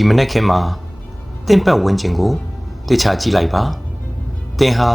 ဒီမနေ့ခင်မှာတင့်ပတ်ဝန်းကျင်ကိုတေချာကြည့်လိုက်ပါတင်ဟာ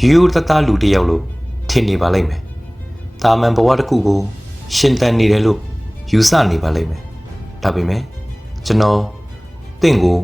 ရိုးရိုးတသားလူတစ်ယောက်လို့ထင်နေပါလိမ့်မယ်တာမန်ဘဝတစ်ခုကို ရှင်တန်နေတယ်လို့ယူဆနေပါလိမ့်မယ်ဒါပေမဲ့ကျွန်တော်တင့်ကို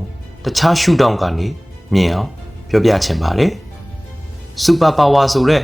တခြားရှုထောင့်ကနေမြင်အောင်ပြောပြချင်ပါတယ်စူပါပါဝါဆိုတဲ့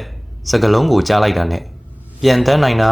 စကားလုံးကိုကြားလိုက်တာနဲ့ပြန်တန်းနိုင်တာ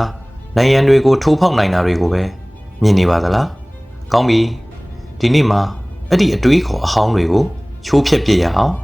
နိုင်ငံတွေကိုထိုးဖောက်နိုင်တာတွေကိုပဲမြင်နေပါသလားကောင်းပြီ ဒီနေ့မှာအဲ့ဒီအတွေးခေါ်အဟောင်းတွေကိုချိုးဖျက်ပြစ်ရအောင်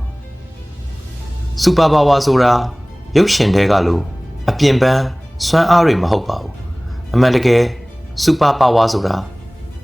စူပါပါဝါဆိုတာရုပ်ရှင်တွေကလို့အပြင်ပန်းစွမ်းအားတွေမဟုတ်ပါဘူးအမှန်တကယ်စူပါပါဝါဆိုတာ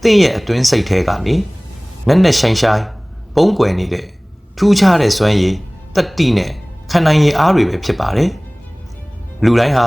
တင့်ရဲ့အတွင်းစိတ်ထဲကနေနက်နက်ရှိုင်းရှိုင်းပုံးကွယ်နေတဲ့ထူးခြားတဲ့စွမ်းရည်တက်တိနဲ့ခံနိုင်ရည်အားတွေပဲဖြစ်ပါတယ်လူတိုင်းဟာ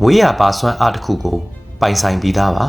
မွေးရပါစွမ်းအားတစ်ခုကို ပိုင်ဆိုင်ပြီးသားပါ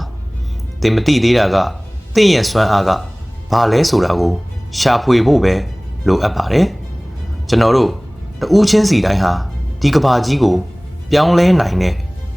တင်မတိသေးတာကတင့်ရဲ့စွမ်းအားက ဘာလဲဆိုတာကိုရှာဖွေဖို့ပဲလိုအပ်ပါတယ်ကျွန်တော်တို့တဦးချင်းစီတိုင်းဟာဒီကဘာကြီးကို ပြောင်းလဲနိုင်တဲ့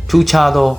ထူးခြားသော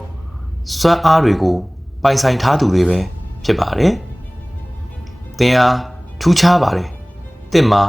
စွမ်းအားတွေကို ပိုင်ဆိုင်ထားသူတွေပဲဖြစ်ပါတယ်။သင်ဟာထူးခြားပါတယ်။သင်မှာ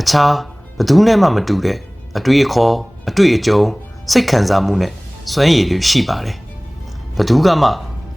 အခြားဘယ်သူနဲ့မှမတူတဲ့အတွေ့အခေါ်အတွေ့အကြုံစိတ်ခံစားမှုနဲ့စွမ်းရည်တွေရှိပါတယ်။ဘယ်သူကမှ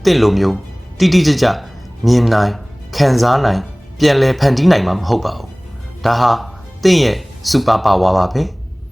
သင်လိုမျိုးတိတိကျကျမြင်နိုင် ခံစားနိုင်ပြန်လည်ဖန်တီးနိုင်မှာမဟုတ်ပါဘူး။ဒါဟာသင်ရဲ့စူပါပါဝါပါပဲ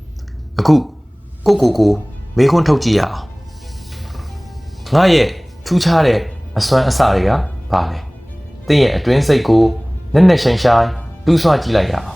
။အခုကိုကိုကိုမေးခွန်းထုတ်ကြည့်ရအောင်ငါရဲ့ထူးခြားတဲ့အစွမ်းအစတွေကဘာလဲသင်ရဲ့အတွင်းစိတ်ကိုနက်နက်ရှိုင်းရှိုင်းတူးဆွကြည့်လိုက်ရအောင်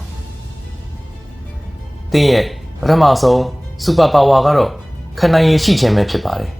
သင်ရဲ့ပထမဆုံးစူပါပါဝါကတော့ခဏရည်ရှိခြင်းပဲဖြစ်ပါတယ်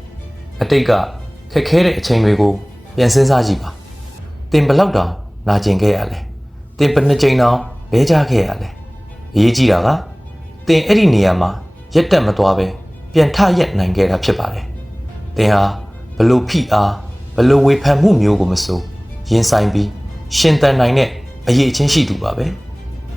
အတိတ်ကခက်ခဲတဲ့အချိန်တွေကိုပြန်စဉ်းစားကြည့်ပါသင်ဘယ်လောက်တောင် နာကျင်ခဲ့ရလဲသင်ဘယ်နှကြိမ်တောင်လဲကြခဲ့ရလဲအရေးကြီးတာကသင်အဲ့ဒီနေရာမှာရက်တက်မသွားပဲပြန်ထရက်နိုင်ခဲ့တာဖြစ်ပါတယ်။သင်ဟာဘလို့ဖိအားဘလို့ဝေဖန်မှုမျိုးကိုမစိုးရင်ဆိုင်ပြီးရှင်တန်နိုင်တဲ့အရေးအချင်းရှိသူပါပဲ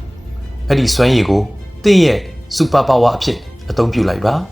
။အဲ့ဒီစွမ်းရည်ကိုသင်ရဲ့စူပါပါဝါအဖြစ်အသုံးပြုလိုက်ပါ။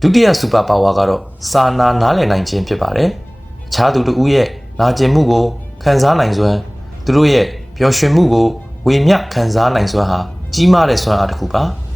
ဒုတိယစူပါပါဝါကတော့စာနာနားလည်နိုင်ခြင်းဖြစ်ပါတယ်။အခြားသူတို့ရဲ့ နာကျင်မှုကိုခံစားနိုင်စွမ်းသူတို့ရဲ့ပျော်ရွှင်မှုကိုဝေမျှခံစားနိုင်စွမ်းဟာကြီးမားတဲ့စွမ်းအားတစ်ခုပါ။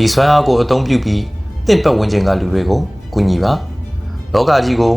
ဒီစွမ်းအားကိုအသုံးပြုပြီးတင့်ပတ်ဝန်းကျင်ကလူတွေကိုကူညီပါလောကကြီးကို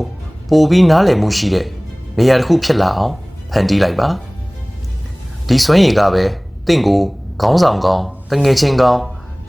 ပိုပြီးနားလည်မှုရှိတဲ့နေရာတစ်ခုဖြစ်လာအောင်ဖန်တီးလိုက်ပါဒီစွမ်းရည်ကပဲတင့်ကိုခေါင်းဆောင်ကောင်းတငယ်ချင်းကောင်း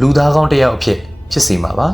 လူသားကောင်းတစ်ယောက်အဖြစ်ဖြစ်စေမှာပါ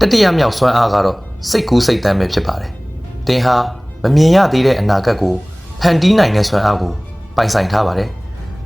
တတိယမြောက်စွမ်းအားကတော့စိတ်ကူးစိတ်တမ်းပဲဖြစ်ပါတယ်တင်ဟာ မမြင်ရသေးတဲ့အနာဂတ်ကိုဖန်တီးနိုင်တဲ့စွမ်းအားကိုပိုင်ဆိုင်ထားပါတယ်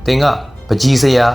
တင်ကပကြီးစရာ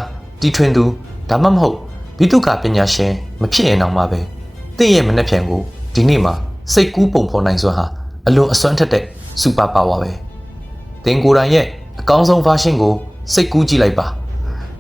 တီထွင်သူဒါမှမဟုတ်ဘိတုကပညာရှင်မဖြစ်ရင်တော့မှပဲတင့်ရဲ့မနှက်ဖြန်ကိုဒီနေ့မှာစိတ်ကူးပုံဖော်နိုင်စွမ်းဟာအလွန်အစွမ်းထက်တဲ့စူပါပါဝါပဲတင်ကိုယ်တိုင်ရဲ့အကောင်းဆုံး version ကိုစိတ်ကူးကြည့်လိုက်ပါ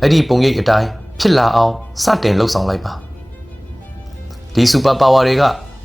အဲ့ဒီပုံရိပ်အတိုင်းဖြစ်လာအောင်စတင်လှုပ်ဆောင်လိုက်ပါဒီစူပါပါဝါတွေက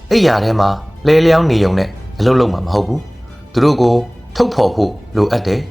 အဲ့ຢာထဲမှာလဲလျောင်းနေုံနဲ့အလုပ်လုပ်မှာမဟုတ်ဘူး သူတို့ကို ထုတ်ဖော်ဖို့လိုအပ်တယ်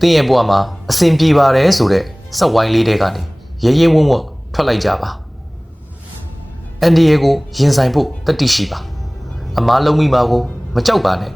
တင်းရဲ့ဘဝမှာအဆင်ပြေပါတယ်ဆိုတဲ့စက်ဝိုင်းလေးတွေကနေရဲရဲဝံ့ဝံ့ထွက်လိုက်ကြပါအန်ဒီယေကိုရင်ဆိုင်ဖို့တတိရှိပါအမားလုံးမိပါကိုမကြောက်ပါနဲ့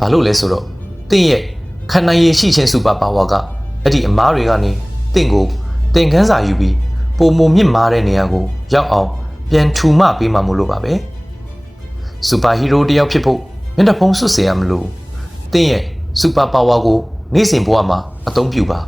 ဘာလို့လဲဆိုတော့တင့်ရဲ့ခန္ဓာရည်ရှိခြင်းစူပါပါဝါကအဲ့ဒီအမားတွေကနေတင့်ကိုတင်ခန်းစာယူပြီးပုံမမြင့်မားတဲ့နေရာကိုရောက်အောင်ပြန်ထူမပေးမှမလို့ပါပဲစူပါဟီးရိုးတယောက်ဖြစ်ဖို့ မျက်နှာဖုံးဆွတ်စေရမလို့တင့်ရဲ့စူပါပါဝါကိုနေ့စဉ်ဘဝမှာအသုံးပြုပါ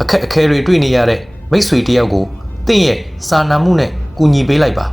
အခက်အခဲတွေတွေ့နေရတဲ့မိတ်ဆွေတယောက်ကိုတင့်ရဲ့စာနာမှုနဲ့ကူညီပေးလိုက်ပါ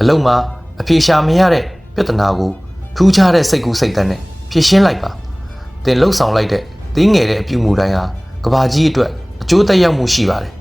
အလုံးမှာအပြေရှာမရတဲ့ပြဿနာကိုထူးခြားတဲ့စိတ်ကူးစိတ်တမ်းနဲ့ဖြေရှင်းလိုက်ပါတင်လှုပ်ဆောင်လိုက်တဲ့တင်းငယ်တဲ့အပြုမူတိုင်းဟာကဘာကြီးအတွက်အကျိုးသက်ရောက်မှုရှိပါတယ်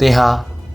တင်ဟာ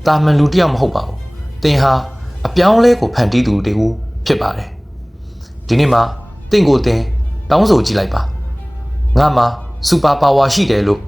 တာမန်လူတယောက်မဟုတ်ပါဘူးတင်ဟာအပြောင်းလဲကိုဖန်တီးသူတူဖြစ်ပါတယ်ဒီနေ့မှာ တင့်ကိုတင်တောင်းဆိုကြည့်လိုက်ပါငါမှာစူပါပါဝါရှိတယ်လို့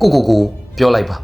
ကိုကိုကိုပြောလိုက်ပါ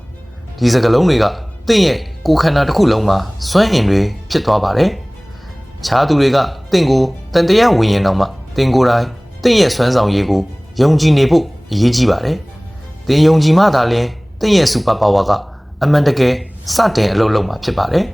ဒီစကလုံးတွေကတင့်ရဲ့ကိုခန္ဓာတစ်ခုလုံးမှာစွမ်းအင်တွေဖြစ်သွားပါတယ်။ခြားသူတွေကတင့်ကိုတန်တရားဝင်ရင်တော့မှတင်ကိုယ်တိုင်တင့်ရဲ့စွမ်းဆောင်ရည်ကိုယုံကြည်နေဖို့အရေးကြီးပါတယ်။တင်ယုံကြည်မှသာလျှင်တင့်ရဲ့စူပါပါဝါကအမှန်တကယ်စတင်အလုပ်လုပ်မှာဖြစ်ပါတယ်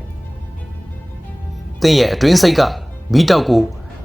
။တင့်ရဲ့အတွင်းစိတ်ကမိတောက်ကို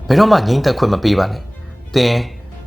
ဘယ်တော့မှငြိမ့်သက်ခွင့်မပေးပါနဲ့။တင်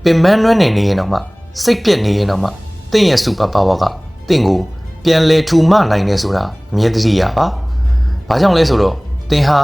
ပပင်မနှွမ်းနေနေရင်တော့မှစိတ်ပြက်နေရင်တော့မှတင့်ရဲ့စူပါပါဝါကတင့်ကိုပြန်လဲထူမနိုင်တယ်ဆိုတာအမြဲတည်းရပါ။ဘာကြောင့်လဲဆိုတော့တင်ဟာ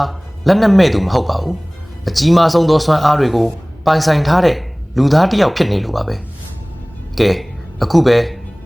လက်နဲ့မဲ့သူမဟုတ်ပါဘူး။အကြီးမားဆုံးသောစွမ်းအားတွေကိုပိုင်ဆိုင်ထားတဲ့လူသားတစ်ယောက်ဖြစ်နေလို့ပါပဲ။ကဲအခုပဲ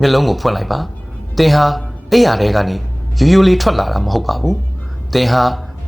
မျက်လုံးကိုဖွင့်လိုက်ပါ။တင်ဟာအဲ့ရတဲ့ကနေယူယူလေးထွက်လာတာမဟုတ်ပါဘူး။တင်ဟာ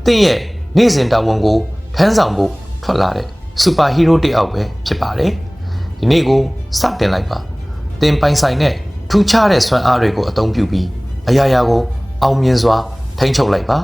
တင့်ရဲ့နေ့စဉ်တာဝန်ကိုထမ်းဆောင်ဖို့ ထွက်လာတဲ့စူပါဟီးရိုးတစ်ယောက်ပဲဖြစ်ပါတယ်။ဒီနေ့ကိုစတင်လိုက်ပါ။တင်ပိုင်ဆိုင်တဲ့ထူးခြားတဲ့စွမ်းအားတွေကိုအသုံးပြုပြီးအရာရာကိုအောင်မြင်စွာထိန်းချုပ်လိုက်ပါ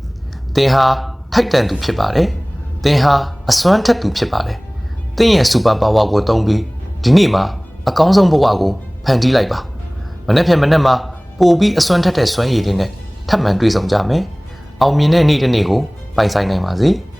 ။တင်ဟာထိုက်တန်သူဖြစ်ပါတယ်။တင်ဟာအစွမ်းထက်သူဖြစ်ပါတယ်။တင်ရဲ့စူပါပါဝါကိုသုံးပြီးဒီနေ့မှာအကောင်းဆုံးဘဝကိုဖန်တီးလိုက်ပါ။မနေ့ဖြန်မနေ့မှာပိုပြီးအစွမ်းထက်တဲ့စွမ်းရည်တွေနဲ့ထပ်မံတွေ့ဆုံကြမယ်။အောင်မြင်တဲ့နေ့တစ်နေ့ကိုပိုင်ဆိုင်နိုင်ပါစေ။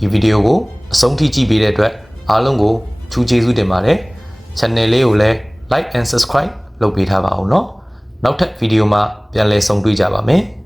ဒီဗီဒီယိုကိုအဆုံးထိကြည့်ပေးတဲ့အတွက်အားလုံးကိုချူးကျေးဇူးတင်ပါတယ်။ channel လေးကိုလည်း like and subscribe လုပ်ပေးထားပါအောင်เนาะနောက်ထပ်ဗီဒီယိုမှာပြန်လည်ဆုံတွေ့ကြပါမယ်။